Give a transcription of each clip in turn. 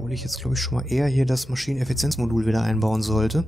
Obwohl ich jetzt, glaube ich, schon mal eher hier das Maschineneffizienzmodul wieder einbauen sollte.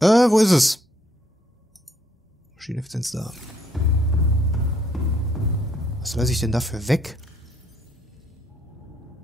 Äh, wo ist es? Maschineneffizienz da. Was lasse ich denn dafür weg?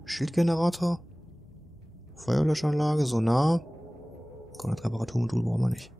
Schildgenerator? Feuerlöschanlage, Sonar. Reparaturmodul brauchen wir nicht.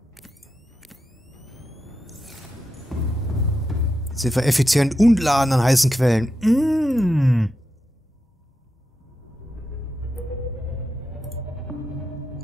Jetzt sind wir effizient und laden an heißen Quellen. Mmh.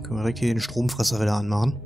Können wir direkt hier den Stromfresser wieder anmachen.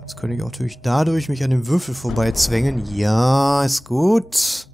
Jetzt könnte ich auch natürlich dadurch mich an dem Würfel vorbeizwängen. Ja, ist gut.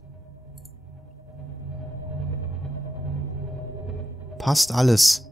Passt alles.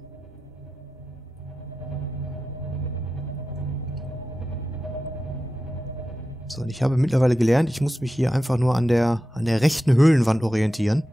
So, und ich habe mittlerweile gelernt, ich muss mich hier einfach nur an der, an der rechten Höhlenwand orientieren.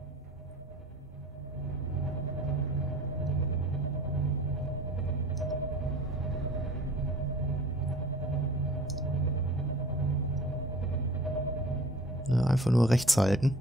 Ja, einfach nur rechts halten.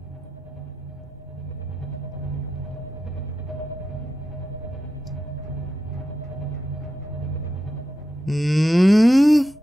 Hm,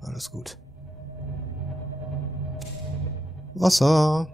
alles gut. Wasser.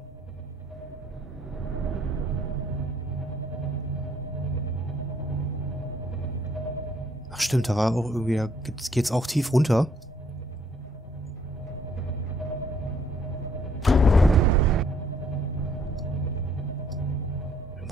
Ach stimmt, da war auch irgendwie, da geht's auch tief runter.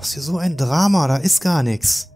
Machst hier so ein Drama, da ist gar nichts.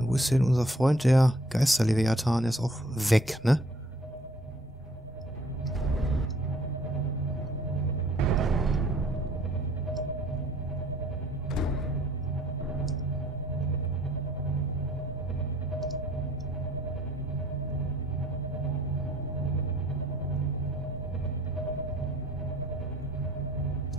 Wo ist denn unser Freund, der Geisterleviathan? Der ist auch weg, ne?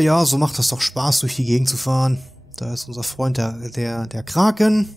Ja, so macht das doch Spaß, durch die Gegend zu fahren. Da ist unser Freund der, der, der Kraken.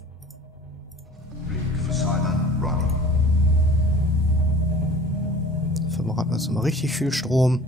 Verbraten wir jetzt immer richtig viel Strom.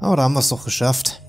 Aber da haben wir es doch geschafft.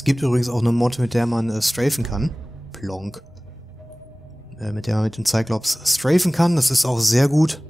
Es gibt übrigens auch eine Mod, mit der man äh, strafen kann. Plonk. Äh, mit der man mit dem Cyclops strafen kann. Das ist auch sehr gut.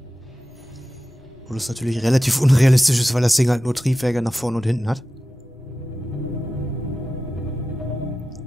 Wo das natürlich relativ unrealistisch ist, weil das Ding halt nur Triebwerke nach vorne und hinten hat.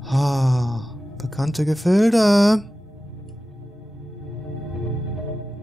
Ah, bekannte Gefilde.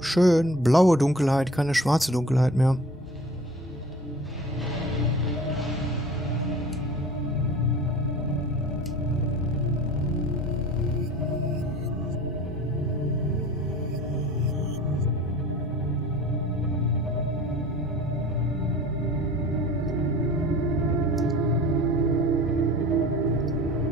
Schön, blaue Dunkelheit, keine schwarze Dunkelheit mehr.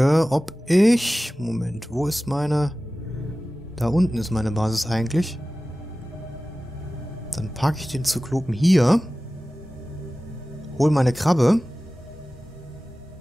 Überlege, ob ich... Moment, wo ist meine... Da unten ist meine Basis eigentlich. Dann packe ich den Zyklopen hier. Hol meine Krabbe.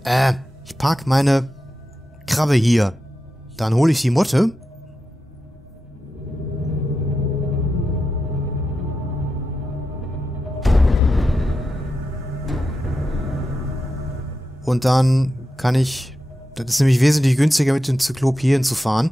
Äh, ich park meine Krabbe hier. Dann hole ich die Motte. Und dann kann ich... Das ist nämlich wesentlich günstiger mit dem Zyklop hier hinzufahren,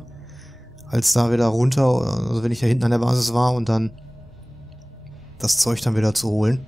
als da wieder runter, also wenn ich da hinten an der Basis war und dann das Zeug dann wieder zu holen.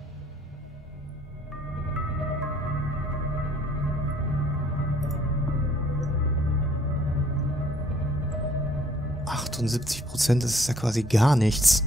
78 Prozent, das ist ja quasi gar nichts.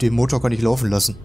Den Motor kann ich laufen lassen.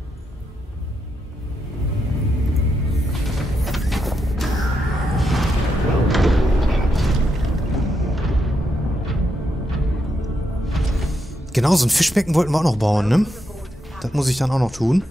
Genau, so ein Fischbecken wollten wir auch noch bauen, ne? Das muss ich dann auch noch tun.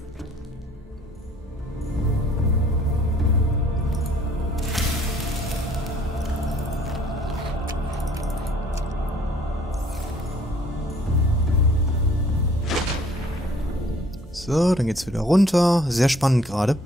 So, dann geht's wieder runter. Sehr spannend gerade.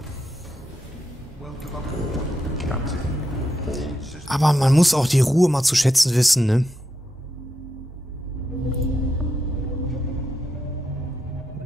Aber man muss auch die Ruhe mal zu schätzen wissen, ne?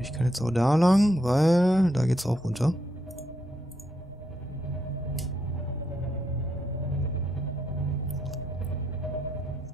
Ich kann jetzt auch da lang, weil da geht's auch runter.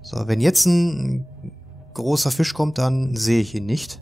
So, wenn jetzt ein großer Fisch kommt, dann sehe ich ihn nicht.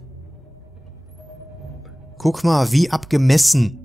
Guck mal, wie abgemessen.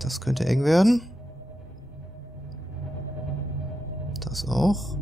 das könnte eng werden. Das auch.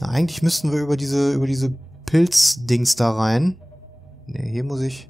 Na, eigentlich müssten wir über diese, über diese Pilzdings da rein. Ne, hier muss ich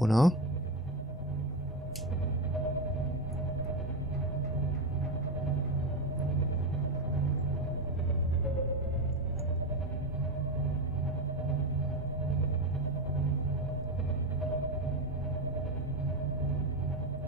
runter.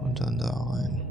Und dann da rein.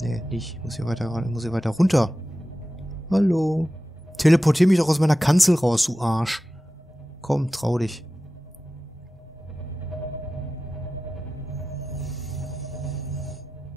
Nee, nicht. Muss hier weiter, muss hier weiter runter. Hallo. Teleportier mich doch aus meiner Kanzel raus, du Arsch. Komm, trau dich.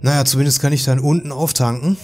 Naja, zumindest kann ich dann unten auftanken.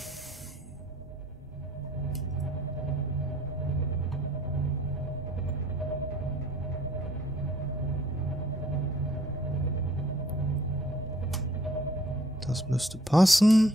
Das müsste passen.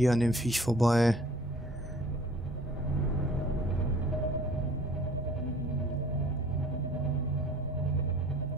Hier an dem Viech vorbei.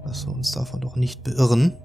Wir uns davon doch nicht beirren.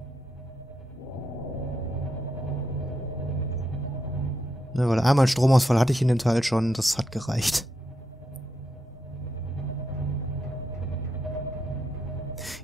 Ne, weil einmal Stromausfall hatte ich in dem Teil schon, das hat gereicht.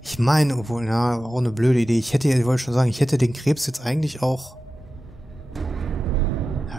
Ich meine, obwohl, ja, auch eine blöde Idee. Ich hätte, ich wollte schon sagen, ich hätte den Krebs jetzt eigentlich auch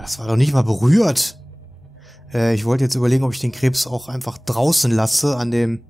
das war doch nicht mal berührt. Äh, ich wollte jetzt überlegen, ob ich den Krebs auch einfach draußen lasse an dem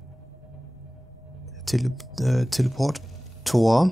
Tele äh, Teleporttor.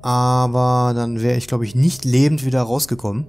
Aber dann wäre ich, glaube ich, nicht lebend wieder rausgekommen.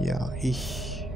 Ja, ich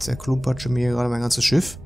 zerklumpatsche mir gerade mein ganzes Schiff.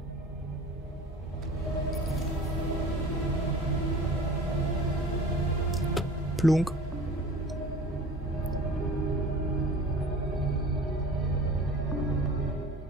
Plunk.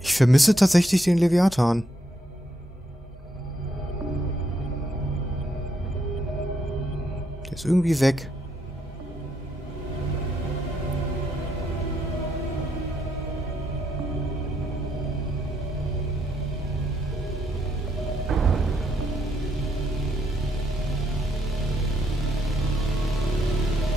Ich vermisse tatsächlich den Leviathan. Der ist irgendwie weg.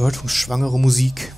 Bedeutungsschwangere Musik.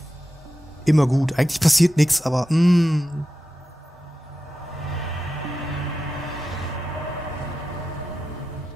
Immer gut. Eigentlich passiert nichts, aber mm.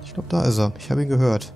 Ich glaube, da ist er. Ich habe ihn gehört.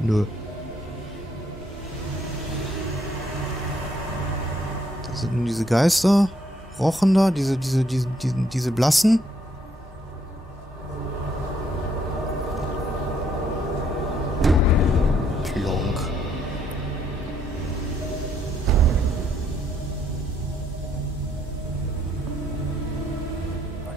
Nö. Da sind nun diese Geister. Rochen da, diese, diese, diese, diese, diese blassen.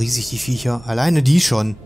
Riesig, die Viecher. Alleine die schon.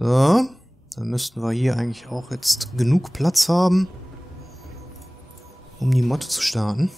So, dann müssten wir hier eigentlich auch jetzt genug Platz haben, um die Motte zu starten.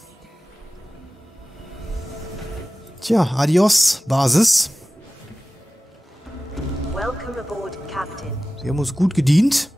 Tja, adios, Basis. Sie haben uns gut gedient.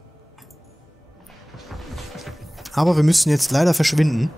Aber wir müssen jetzt leider verschwinden.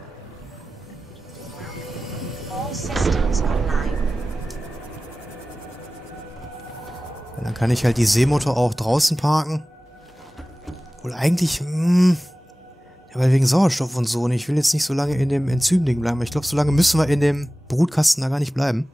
Dann kann ich halt die Seemotor auch draußen parken. Wohl eigentlich, mh, hm, ja, weil wegen Sauerstoff und so. Und ich will jetzt nicht so lange in dem Enzymding bleiben. Ich glaube, so lange müssen wir in dem Brutkasten da gar nicht bleiben.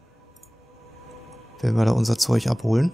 Wenn wir da unser Zeug abholen.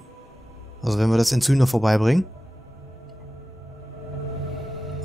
Also wenn wir das Enzym noch vorbeibringen.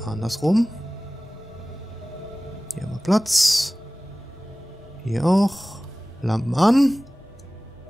Andersrum. Hier haben wir Platz. Hier auch. Lampen an.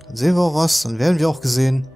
Dann sehen wir auch was. Dann werden wir auch gesehen.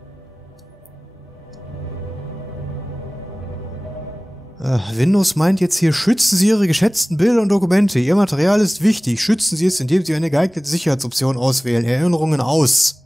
Windows meint jetzt hier, schützen Sie Ihre geschätzten Bilder und Dokumente. Ihr Material ist wichtig. Schützen Sie es, indem Sie eine geeignete Sicherheitsoption auswählen. Erinnerungen aus.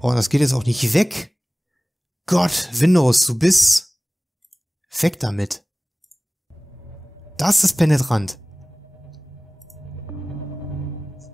Oh, das geht jetzt auch nicht weg. Gott, Windows, du bist... Weg damit. Das ist penetrant.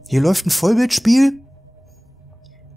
Hier läuft ein Vollbildspiel.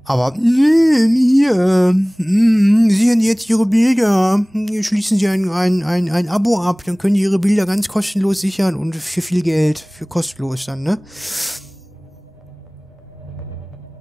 Aber hier, hm, sehen jetzt Ihre Bilder. Schließen Sie ein, ein, ein, ein Abo ab, dann können Sie Ihre Bilder ganz kostenlos sichern und für viel Geld, für kostenlos dann, ne?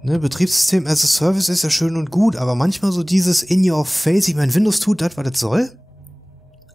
Ne, Betriebssystem as a Service ist ja schön und gut, aber manchmal so dieses in your face, ich meine, Windows tut das, was das soll.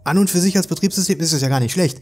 An und für sich als Betriebssystem ist es ja gar nicht schlecht.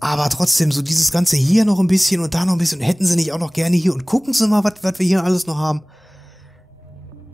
Aber trotzdem, so dieses Ganze hier noch ein bisschen und da noch ein bisschen, hätten sie nicht auch noch gerne hier und gucken sie mal, was wir hier alles noch haben.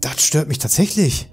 Das stört mich tatsächlich.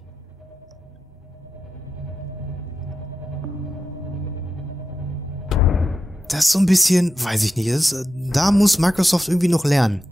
Das ist so ein bisschen, weiß ich nicht, ist, da muss Microsoft irgendwie noch lernen.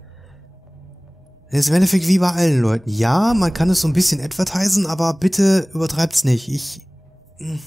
Das ist im Endeffekt wie bei allen Leuten. Ja, man kann es so ein bisschen advertisen, aber bitte übertreibt's nicht. Ich... Hm.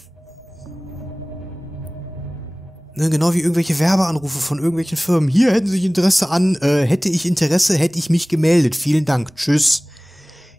Ne, genau wie irgendwelche Werbeanrufe von irgendwelchen Firmen. Hier hätten Sie Interesse an, äh, hätte ich Interesse, hätte ich mich gemeldet. Vielen Dank. Tschüss.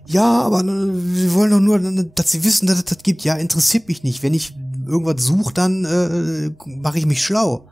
Ja, aber äh, wir wollen doch nur, dass sie wissen, dass es das gibt. Ja, interessiert mich nicht. Wenn ich irgendwas suche, dann äh, mache ich mich schlau.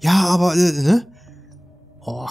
Ja, aber, äh, ne? Oh.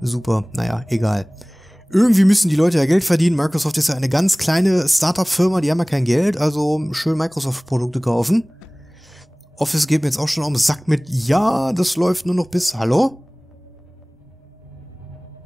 Super. Naja, egal. Irgendwie müssen die Leute ja Geld verdienen. Microsoft ist ja eine ganz kleine Startup-Firma, die haben ja kein Geld, also schön Microsoft-Produkte kaufen. Office geht mir jetzt auch schon um Sack mit, ja, das läuft nur noch bis, hallo?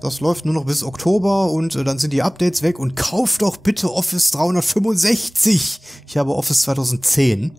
Das läuft nur noch bis Oktober und äh, dann sind die Updates weg und kauft doch bitte Office 365. Ich habe Office 2010.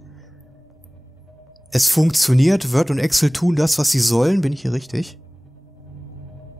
Es funktioniert, Word und Excel tun das, was sie sollen. Bin ich hier richtig?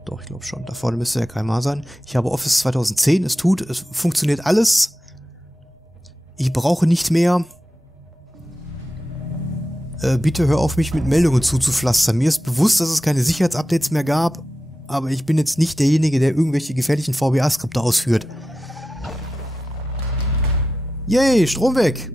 Doch, ich glaube schon. Da vorne müsste kein Mal sein. Ich habe Office 2010, es tut, es funktioniert alles. Ich brauche nicht mehr. Äh, bitte hör auf, mich mit Meldungen zuzupflastern. Mir ist bewusst, dass es keine Sicherheitsupdates mehr gab, aber ich bin jetzt nicht derjenige, der irgendwelche gefährlichen VBA-Skripte ausführt. Yay, Strom weg!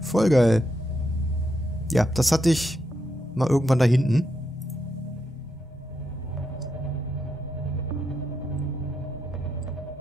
Voll geil. Ja, das hatte ich mal irgendwann da hinten.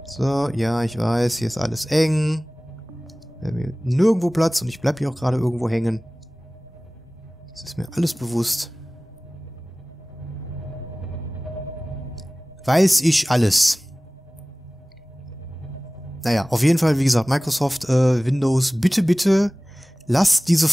So, ja, ich weiß, hier ist alles eng. Nirgendwo Platz und ich bleibe hier auch gerade irgendwo hängen. Das ist mir alles bewusst. Weiß ich alles. Naja, auf jeden Fall, wie gesagt, Microsoft, äh, Windows, bitte, bitte, lasst diese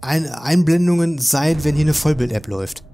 Ein Einblendungen sein, wenn hier eine Vollbild-App läuft.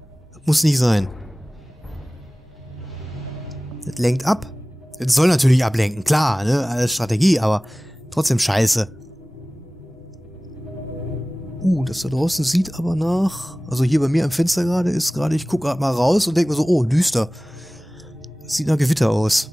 Muss nicht sein. Das lenkt ab. Das soll natürlich ablenken, klar, ne, als Strategie, aber trotzdem scheiße. Uh, das da draußen sieht aber nach... Also hier bei mir am Fenster gerade ist gerade, ich gucke gerade mal raus und denke mir so, oh, düster. Das sieht nach Gewitter aus.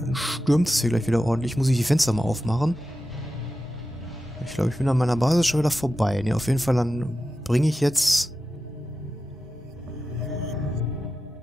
Dann stürmt es hier gleich wieder ordentlich. Muss ich die Fenster mal aufmachen. Ich glaube, ich bin an meiner Basis schon wieder vorbei. Ne, auf jeden Fall dann bringe ich jetzt...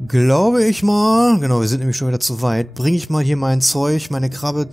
Glaube ich mal, genau, wir sind nämlich schon wieder zu weit, bringe ich mal hier mein Zeug, meine Krabbe,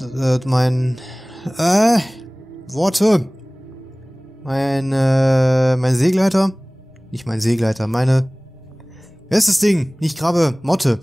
äh, mein... Äh, Worte. Mein, äh, mein Seegleiter. Nicht mein Seegleiter, meine... Wer ist das Ding? Nicht Krabbe, Motte.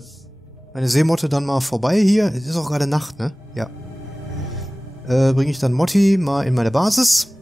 Meine Seemotte dann mal vorbei hier. Es ist auch gerade Nacht, ne? Ja. Äh, bringe ich dann Motti mal in meine Basis.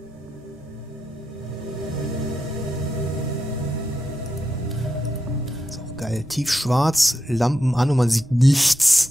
Ist auch geil. Tiefschwarz, Lampen an und man sieht nichts.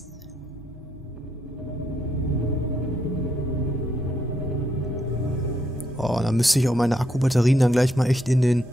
Oh, da müsste ich auch meine Akkubatterien dann gleich mal echt in den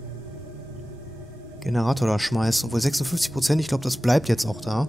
Generator da schmeißen. Obwohl 56%, ich glaube, das bleibt jetzt auch da.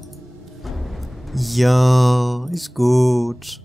Ja, ist gut.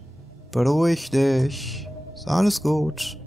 Beruhig dich. Ist alles gut.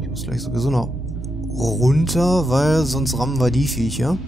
Ich muss gleich sowieso noch runter, weil sonst rammen wir die Viecher.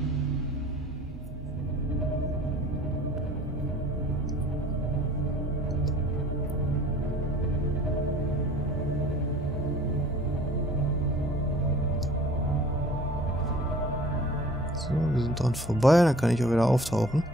So, wir sind dran vorbei, dann kann ich auch wieder auftauchen.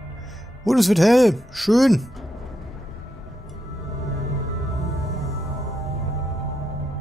Und es wird hell. Schön.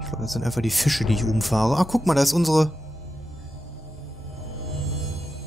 Ich glaube, das sind einfach die Fische, die ich umfahre. Ah, guck mal, da ist unsere...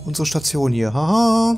Unsere Station hier. Haha.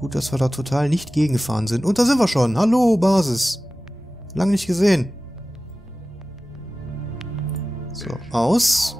Gut, dass wir da total nicht gegengefahren sind. Und da sind wir schon. Hallo, Basis. Lang nicht gesehen. So, aus.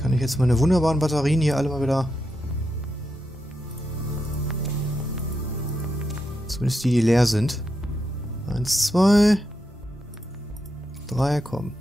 Kann ich jetzt meine wunderbaren Batterien hier alle mal wieder... Zumindest die, die leer sind. Eins, zwei... Drei, komm.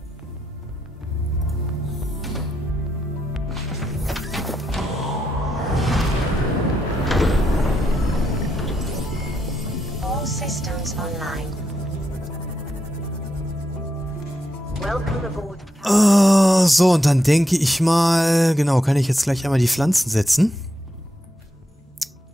So, und dann denke ich mal, genau, kann ich jetzt gleich einmal die Pflanzen setzen.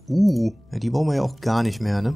Uh, ja, die brauchen wir ja auch gar nicht mehr, ne?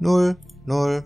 Null, null.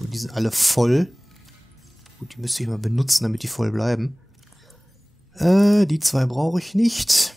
Gut, die sind alle voll. Gut, die müsste ich mal benutzen, damit die voll bleiben. Äh, die zwei brauche ich nicht.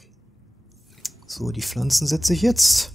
So, die Pflanzen setze ich jetzt.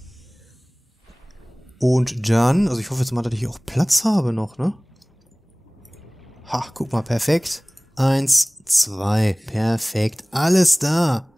Und dann, also ich hoffe jetzt mal, dass ich hier auch Platz habe noch, ne? Ha, guck mal, perfekt. Eins, zwei, perfekt. Alles da.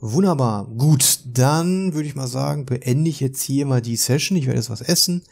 Wunderbar. Gut, dann würde ich mal sagen, beende ich jetzt hier mal die Session. Ich werde jetzt was essen.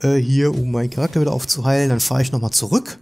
Äh, hier, um meinen Charakter wieder aufzuheilen. Dann fahre ich nochmal zurück.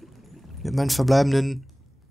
Mit meinen verbleibenden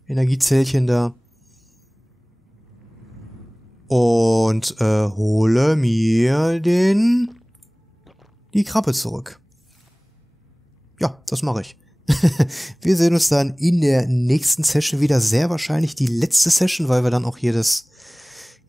Energiezellchen da. Und äh, hole mir den die Krabbe zurück. Ja, das mache ich. wir sehen uns dann in der nächsten Session wieder. Sehr wahrscheinlich die letzte Session, weil wir dann auch hier das,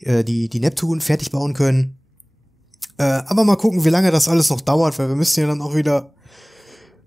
äh, die, die Neptun fertig bauen können. Äh, aber mal gucken, wie lange das alles noch dauert, weil wir müssen ja dann auch wieder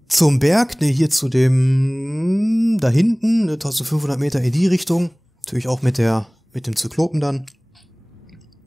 zum Berg, ne, hier zu dem, da hinten, ne, 1500 Meter in die Richtung. Natürlich auch mit der, mit dem Zyklopen dann.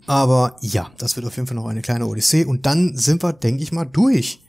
Aber ja, das wird auf jeden Fall noch eine kleine Odyssee und dann sind wir, denke ich mal, durch.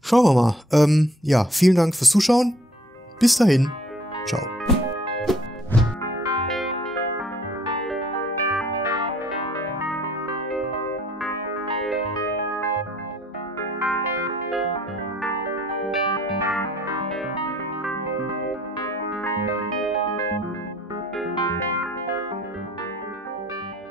Schauen wir mal. Ähm, ja, vielen Dank fürs Zuschauen. Bis dahin. Ciao.